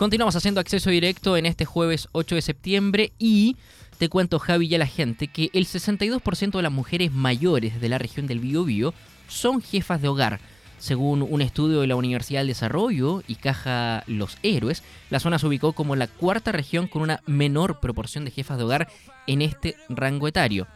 Continuamos haciendo acceso directo en este jueves 8 de septiembre y te cuento, Javi, y a la gente que el 62% de las mujeres mayores de la región del Biobío son jefas de hogar. Según un estudio de la Universidad del Desarrollo y Caja Los Héroes, la zona se ubicó como la cuarta región con una menor proporción de jefas de hogar en este rango etario.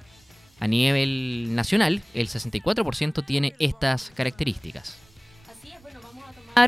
A nivel nacional, el 64% tiene estas características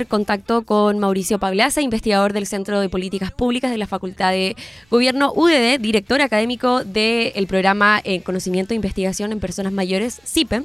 contacto con Mauricio Pablaza, investigador del Centro de Políticas Públicas de la Facultad de Gobierno UDD, director académico del programa en Conocimiento e Investigación en Personas Mayores, CIPE,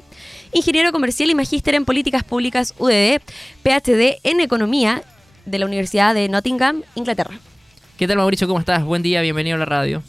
ingeniero comercial y magíster en Políticas Públicas UDD, PhD en Economía de la Universidad de Nottingham, Inglaterra. ¿Qué tal Mauricio? ¿Cómo estás? Buen día, bienvenido a la radio.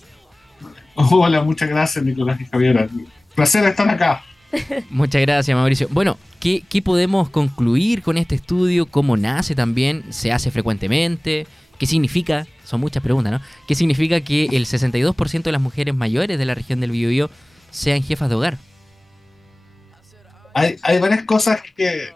Hola, muchas gracias Nicolás y Javier. Placer estar acá. Muchas gracias, Mauricio. Bueno, ¿qué, podemos concluir con este estudio? ¿Cómo nace también? ¿Se hace frecuentemente? ¿Qué significa? Son muchas preguntas, ¿no? ¿Qué significa que el 62% de las mujeres mayores de la región del Biobío sean jefas de hogar? Hay, varias cosas que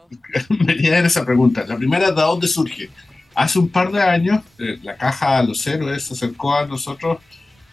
me en esa pregunta. La primera, ¿de dónde surge? Hace un par de años, eh, la Caja los Héroes se acercó a nosotros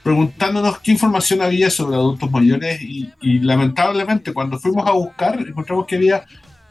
preguntándonos qué información había sobre adultos mayores y, lamentablemente cuando fuimos a buscar encontramos que había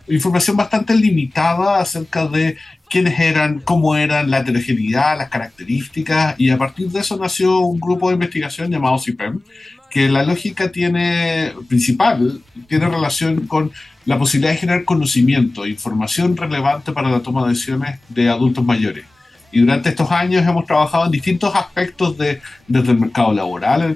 información bastante limitada acerca de quiénes eran, cómo eran, la heterogeneidad, las características y a partir de eso nació un grupo de investigación llamado CIPEM que la lógica tiene principal tiene relación con la posibilidad de generar conocimiento, información relevante para la toma de decisiones de adultos mayores. Y durante estos años hemos trabajado en distintos aspectos de, desde el mercado laboral, en el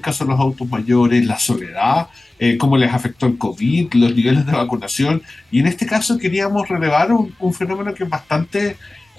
caso de los autos mayores, la soledad, eh, cómo les afectó el COVID, los niveles de vacunación. Y en este caso queríamos relevar un, fenómeno que es bastante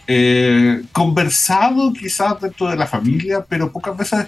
eh, conversado quizás dentro de la familia, pero pocas veces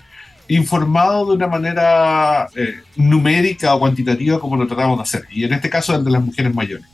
informado de una manera eh, numérica o cuantitativa como lo tratamos de hacer. Y en este caso el de las mujeres mayores.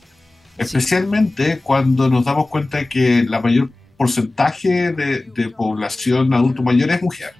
Especialmente cuando nos damos cuenta de que la mayor porcentaje de, población adulto mayor es mujer.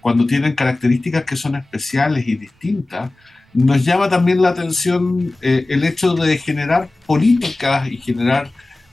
Cuando tienen características que son especiales y distintas, nos llama también la atención eh, el hecho de generar políticas y generar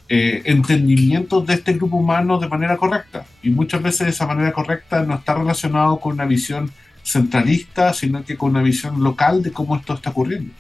eh, entendimientos de este grupo humano de manera correcta. Y muchas veces esa manera correcta no está relacionado con una visión centralista, sino que con una visión local de cómo esto está ocurriendo.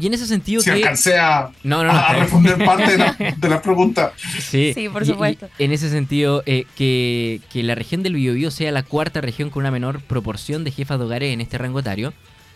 Y en ese sentido. Si alcancé a, no, no, responder parte de la, pregunta. Sí, por supuesto. en ese sentido, eh, que, la región del Biobío sea la cuarta región con una menor proporción de jefas de hogares en este rango etario.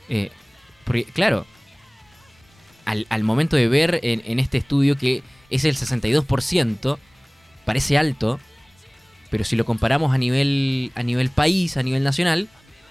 Eh, porque, claro, al, momento de ver en, este estudio que es el 62%, parece alto, pero si lo comparamos a nivel, a nivel país, a nivel nacional,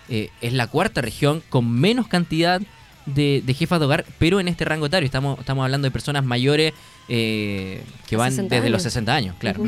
eh, es la cuarta región con menos cantidad de, de jefas de hogar, pero en este rango etario. Estamos, estamos hablando de personas mayores eh, que van desde los 60 años, claro.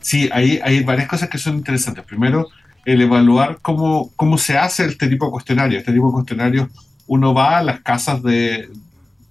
Sí, hay, hay varias cosas que son interesantes. Primero, el evaluar cómo, cómo se hace este tipo de cuestionario. Este tipo de cuestionarios, uno va a las casas de,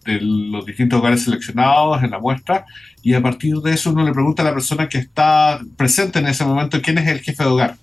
de los distintos hogares seleccionados en la muestra y a partir de eso uno le pregunta a la persona que está presente en ese momento quién es el jefe de hogar.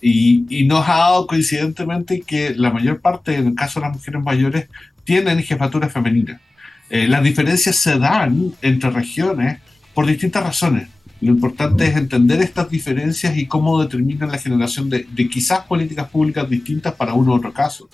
Y, nos ha dado coincidentemente que la mayor parte, en el caso de las mujeres mayores, tienen jefatura femenina. Eh, las diferencias se dan entre regiones por distintas razones. Lo importante es entender estas diferencias y cómo determinan la generación de, de quizás políticas públicas distintas para uno u otro caso.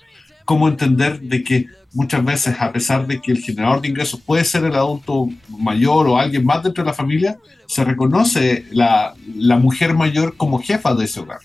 Cómo entender de que muchas veces, a pesar de que el generador de ingresos puede ser el adulto mayor o alguien más dentro de la familia, se reconoce la, la mujer mayor como jefa de ese hogar.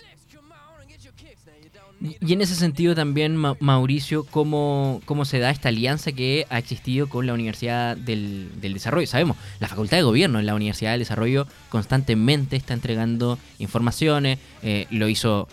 Y en ese sentido también, Mauricio, ¿cómo, ¿cómo se da esta alianza que ha existido con la Universidad del, Desarrollo? Sabemos, la Facultad de Gobierno en la Universidad del Desarrollo constantemente está entregando informaciones, eh, lo hizo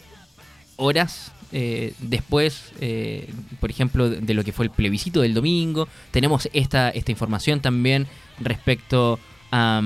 horas eh, después, eh, por ejemplo, de lo que fue el plebiscito del domingo. Tenemos esta, esta información también respecto a,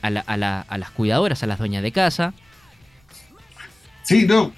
a, las cuidadoras, a las dueñas de casa. Sí, no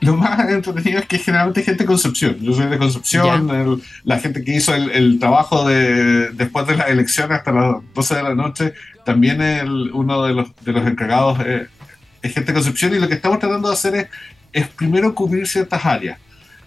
lo más entretenido es que generalmente hay gente de Concepción. Yo soy de Concepción, la gente que hizo el, trabajo de, después de las elecciones hasta las 12 de la noche, también el, uno de los, de los encargados es, gente de Concepción y lo que estamos tratando de hacer es, es primero cubrir ciertas áreas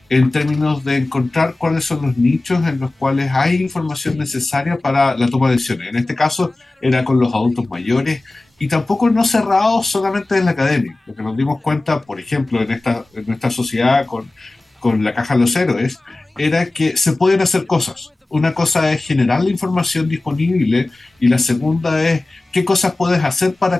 en términos de encontrar cuáles son los nichos en los cuales hay información necesaria para la toma de decisiones. En este caso era con los adultos mayores y tampoco no cerrados solamente en la academia. Lo que nos dimos cuenta, por ejemplo, en esta, en nuestra sociedad con, con la caja de los héroes, era que se pueden hacer cosas. Una cosa es generar la información disponible y la segunda es qué cosas puedes hacer para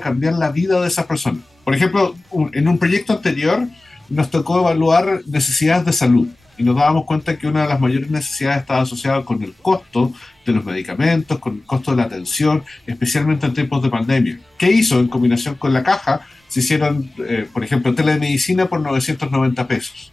cambiar la vida de esas personas. Por ejemplo, en un proyecto anterior nos tocó evaluar necesidades de salud y nos dábamos cuenta que una de las mayores necesidades estaba asociada con el costo de los medicamentos, con el costo de la atención, especialmente en tiempos de pandemia. ¿Qué hizo en combinación con la caja? Se hicieron, eh, por ejemplo, telemedicina por 990 pesos.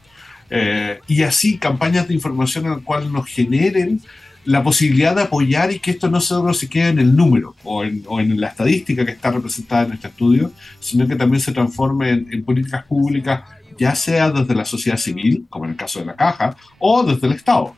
Eh, y así campañas de información en las cuales nos generen la posibilidad de apoyar y que esto no solo se quede en el número o en, o en la estadística que está representada en este estudio, sino que también se transforme en políticas públicas ya sea desde la sociedad civil, como en el caso de la caja, o desde el Estado.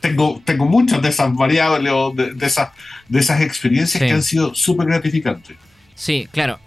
Tengo, tengo muchas de esas variables o de, esas, de esas experiencias que han sido súper gratificantes. Sí, claro.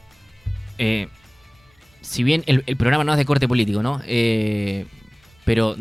Eh, si bien el, programa no es de corte político, ¿no? Eh, pero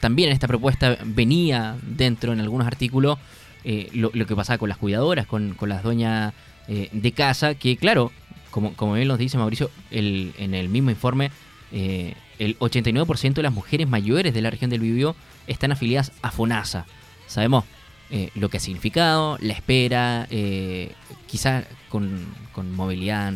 también esta propuesta venía dentro en algunos artículos eh, lo, que pasaba con las cuidadoras, con, con las doñas de casa, que claro, como, como bien nos dice Mauricio, el, en el mismo informe eh, el 89% de las mujeres mayores de la región del Biobío están afiliadas a FONASA. Sabemos eh, lo que ha significado, la espera, eh, quizás con, movilidad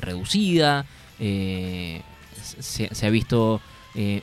reducida, se, ha visto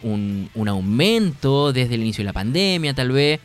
un, aumento desde el inicio de la pandemia, tal vez.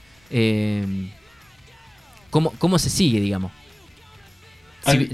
¿cómo, ¿Cómo se sigue, digamos?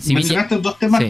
Si, mencionaste dos temas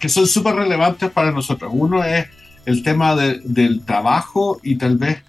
que son súper relevantes para nosotros. Uno es el tema del trabajo y tal vez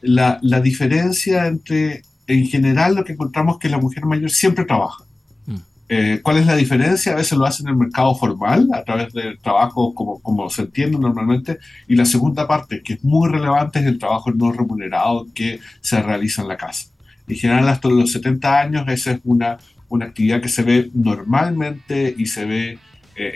la, la, diferencia entre, en general, lo que encontramos que la mujer mayor siempre trabaja. Mm. Eh, ¿Cuál es la diferencia? A veces lo hace en el mercado formal, a través del trabajo como, como se entiende normalmente, y la segunda parte, que es muy relevante, es el trabajo no remunerado que se realiza en la casa. En general, hasta los 70 años, esa es una, una actividad que se ve normalmente y se ve eh,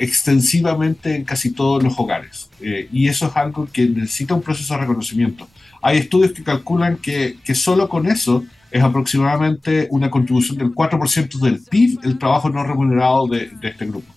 extensivamente en casi todos los hogares. Eh, y eso es algo que necesita un proceso de reconocimiento. Hay estudios que calculan que, que solo con eso es aproximadamente una contribución del 4% del PIB el trabajo no remunerado de, este grupo.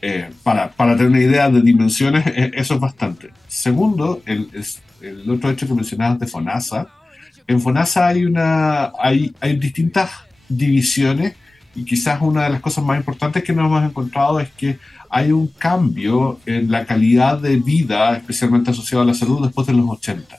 Eh, para, para, tener una idea de dimensiones, eso es bastante. Segundo, el, el otro hecho que mencionabas de FONASA. En FONASA hay, una, hay, hay distintas divisiones y quizás una de las cosas más importantes que nos hemos encontrado es que hay un cambio en la calidad de vida, especialmente asociado a la salud, después de los 80.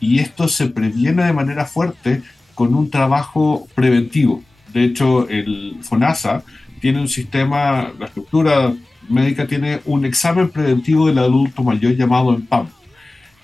Y esto se previene de manera fuerte con un trabajo preventivo. De hecho, el FONASA tiene un sistema, la estructura médica tiene un examen preventivo del adulto mayor llamado EMPAM.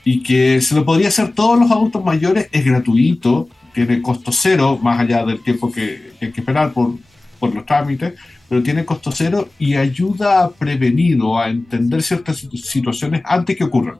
Y que se lo podría hacer todos los adultos mayores, es gratuito, tiene costo cero, más allá del tiempo que, que hay que esperar por, por los trámites, pero tiene costo cero y ayuda a prevenir o a entender ciertas situaciones antes que ocurran.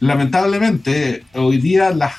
Lamentablemente, hoy día la,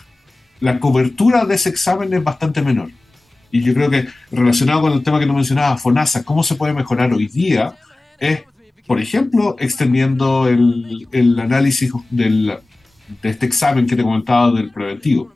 la cobertura de ese examen es bastante menor. Y yo creo que relacionado con el tema que no mencionaba, FONASA, cómo se puede mejorar hoy día, es, por ejemplo, extendiendo el, el análisis del, de este examen que te comentaba del preventivo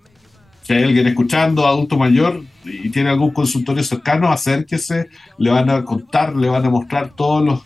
si hay alguien escuchando, adulto mayor, y tiene algún consultorio cercano, acérquese, le van a contar, le van a mostrar todos los,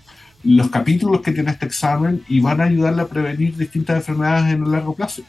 los capítulos que tiene este examen y van a ayudarle a prevenir distintas enfermedades en el largo plazo.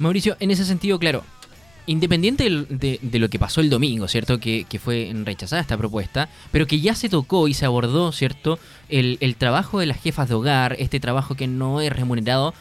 Mauricio, en ese sentido, claro, independiente de, lo que pasó el domingo, ¿cierto? Que, fue rechazada esta propuesta, pero que ya se tocó y se abordó, ¿cierto? El, trabajo de las jefas de hogar, este trabajo que no es remunerado,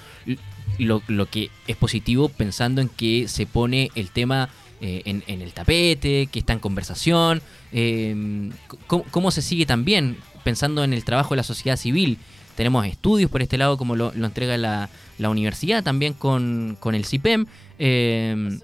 lo, lo, que es positivo pensando en que se pone el tema eh, en, el tapete, que está en conversación, eh, cómo, se sigue también pensando en el trabajo de la sociedad civil. Tenemos estudios por este lado, como lo, entrega la, universidad también con, con el CIPEM, eh,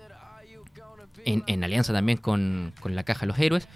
en, en, alianza también con, con, la Caja de los Héroes.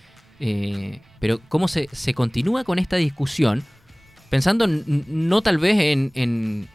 pero cómo se, se continúa con esta discusión, pensando no tal vez en, en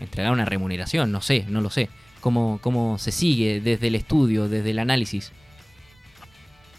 entregar una remuneración, no sé, no lo sé. ¿Cómo, ¿Cómo se sigue desde el estudio, desde el análisis?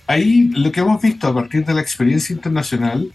Ahí lo que hemos visto a partir de la experiencia internacional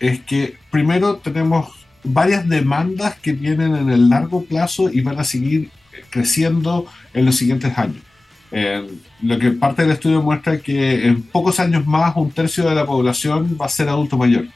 es que primero tenemos varias demandas que vienen en el largo plazo y van a seguir creciendo en los siguientes años. Eh, lo que parte del estudio muestra que en pocos años más un tercio de la población va a ser adulto mayor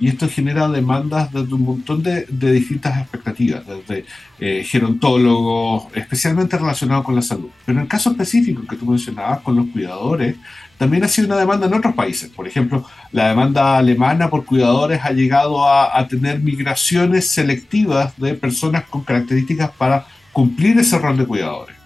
y esto genera demandas desde un montón de, distintas expectativas, desde eh, gerontólogos, especialmente relacionados con la salud. Pero en el caso específico que tú mencionabas con los cuidadores, también ha sido una demanda en otros países. Por ejemplo, la demanda alemana por cuidadores ha llegado a, tener migraciones selectivas de personas con características para cumplir ese rol de cuidadores.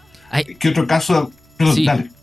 ¿Qué otro caso?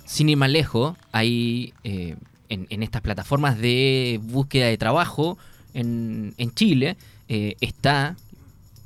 Sin ir más lejos, hay eh, en, estas plataformas de búsqueda de trabajo en, Chile, eh, está,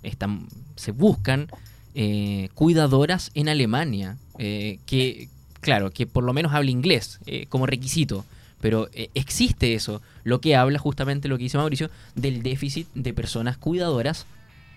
están, se buscan eh, cuidadoras en Alemania, que, claro, que por lo menos hable inglés como requisito. Pero existe eso, lo que habla justamente lo que dice Mauricio, del déficit de personas cuidadoras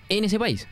en ese país.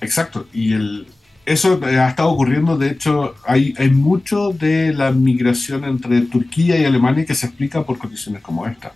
Exacto, y el, eso ha estado ocurriendo, de hecho, hay, hay mucho de la migración entre Turquía y Alemania que se explica por condiciones como esta.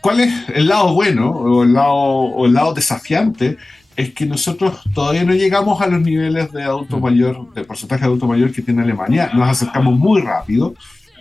¿Cuál es el lado bueno o el lado, o el lado desafiante? Es que nosotros todavía no llegamos a los niveles de adulto mm. mayor, de porcentaje de adulto mayor que tiene Alemania. Nos acercamos muy rápido,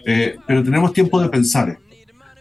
eh, pero tenemos tiempo de pensar.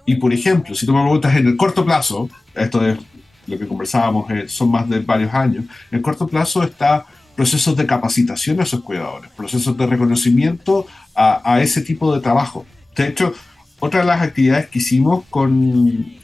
Y por ejemplo, si tú me preguntas en el corto plazo, esto es lo que conversábamos, eh, son más de varios años, en el corto plazo está procesos de capacitación a esos cuidadores, procesos de reconocimiento a, ese tipo de trabajo. De hecho, otra de las actividades que hicimos con,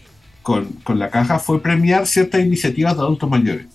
con, con, la caja fue premiar ciertas iniciativas de adultos mayores.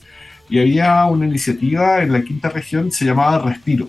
Y había una iniciativa en la quinta región, se llamaba Respiro.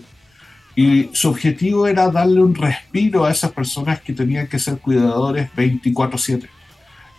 Y su objetivo era darle un respiro a esas personas que tenían que ser cuidadores 24/7.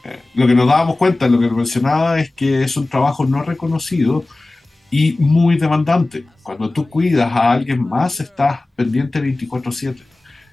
Eh, lo que nos dábamos cuenta, lo que mencionaba, es que es un trabajo no reconocido y muy demandante. Cuando tú cuidas a alguien más, estás pendiente 24/7.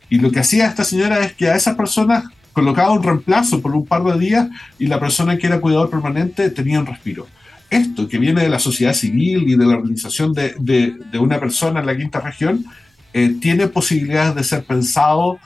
Y lo que hacía esta señora es que a esa persona colocaba un reemplazo por un par de días y la persona que era cuidador permanente tenía un respiro. Esto que viene de la sociedad civil y de la organización de, de, una persona en la quinta región, eh, tiene posibilidades de ser pensado,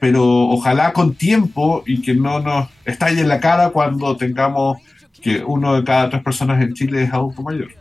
pero ojalá con tiempo y que no nos estalle en la cara cuando tengamos que uno de cada tres personas en Chile es adulto mayor.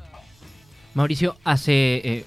Mauricio, hace, eh,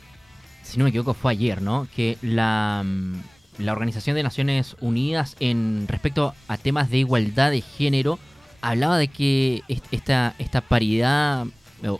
si no me equivoco, fue ayer, ¿no? Que la, mm, la Organización de Naciones Unidas en respecto a temas de igualdad de género hablaba de que esta, esta paridad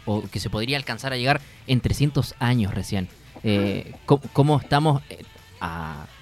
o, que se podría alcanzar a llegar en 300 años recién. Eh, ¿cómo, estamos, eh,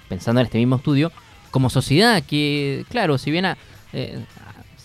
pensando en este mismo estudio, como sociedad que, claro, si bien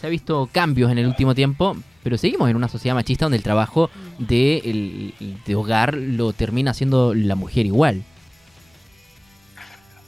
se ha visto cambios en el último tiempo, pero seguimos en una sociedad machista donde el trabajo de, de hogar lo termina haciendo la mujer igual.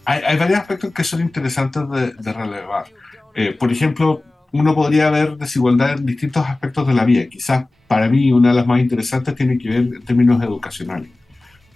Hay, varios aspectos que son interesantes de, relevar. Eh, por ejemplo, uno podría ver desigualdad en distintos aspectos de la vida. Quizás para mí una de las más interesantes tiene que ver en términos educacionales.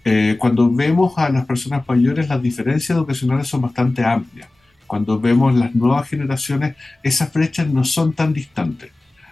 Eh, cuando vemos a las personas mayores, las diferencias educacionales son bastante amplias. Cuando vemos las nuevas generaciones, esas brechas no son tan distantes.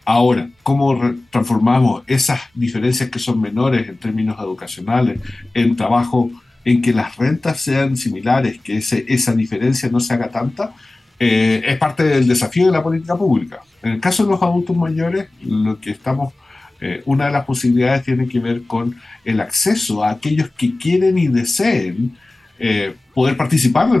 Ahora, ¿cómo transformamos esas diferencias que son menores en términos educacionales en trabajo en que las rentas sean similares, que esa diferencia no se haga tanta? Eh, es parte del desafío de la política pública. En el caso de los adultos mayores, lo que estamos, eh, una de las posibilidades tiene que ver con el acceso a aquellos que quieren y deseen eh, poder participar del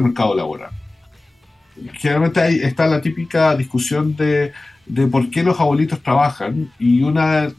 mercado laboral. Generalmente ahí está la típica discusión de de por qué los abuelitos trabajan y una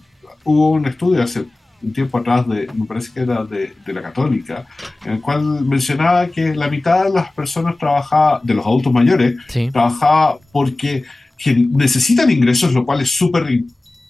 hubo un estudio hace un tiempo atrás, de, me parece que era de, la católica, en el cual mencionaba que la mitad de las personas trabajaba, de los adultos mayores, trabajaba porque necesitan ingresos, lo cual es súper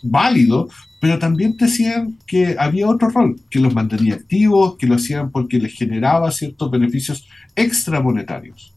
válido, pero también decían que había otro rol, que los mantenía activos, que lo hacían porque les generaba ciertos beneficios extra monetarios.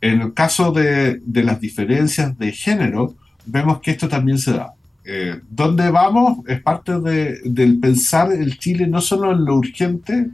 En el caso de, las diferencias de género, vemos que esto también se da. Eh, ¿Dónde vamos? Es parte de, del pensar el Chile no solo en lo urgente,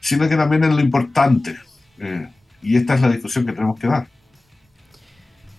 sino que también en lo importante. Eh, y esta es la discusión que tenemos que dar.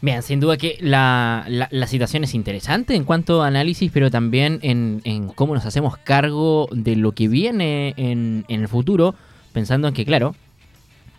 Bien, sin duda que la, la, situación es interesante en cuanto a análisis, pero también en, cómo nos hacemos cargo de lo que viene en, en, el futuro, pensando en que, claro,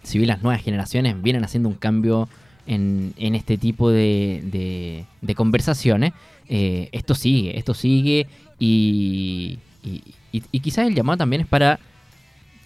si bien las nuevas generaciones vienen haciendo un cambio en, este tipo de, de, conversaciones, eh, esto sigue, esto sigue y, y, quizás el llamado también es para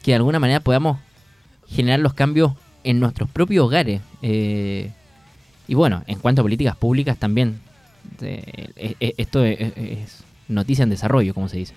que de alguna manera podamos generar los cambios en nuestros propios hogares. Eh, y bueno, en cuanto a políticas públicas también esto es, noticia en desarrollo, como se dice.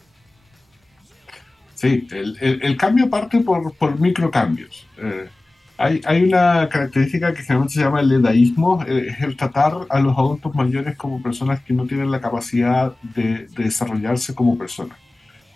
Sí, el, cambio parte por, por microcambios. Eh, hay, hay, una característica que generalmente se llama el edaísmo, eh, es el tratar a los adultos mayores como personas que no tienen la capacidad de, desarrollarse como personas.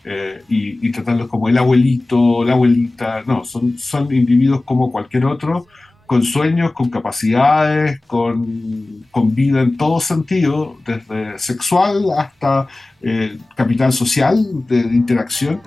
Eh, y, y, tratarlos como el abuelito, la abuelita, no, son, son individuos como cualquier otro, con sueños, con capacidades, con, con vida en todo sentido, desde sexual hasta eh, capital social, de, interacción.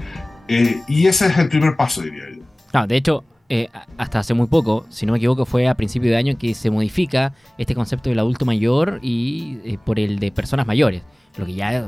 Eh, y ese es el primer paso, diría yo. de hecho, eh, hasta hace muy poco, si no me equivoco, fue a principio de año que se modifica este concepto del adulto mayor y por el de personas mayores, lo que ya es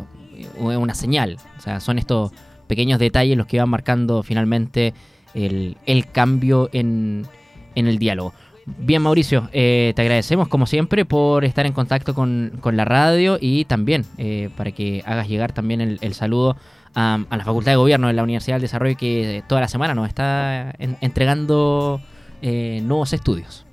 una señal. O sea, son estos pequeños detalles los que van marcando finalmente el, el cambio en, en el diálogo. Bien, Mauricio, eh, te agradecemos como siempre por estar en contacto con, la radio y también eh, para que hagas llegar también el, saludo a, la Facultad de Gobierno de la Universidad del Desarrollo que toda la semana nos está entregando eh, nuevos estudios.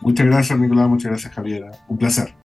Muchas gracias, Nicolás. Muchas gracias, Javiera. Un placer.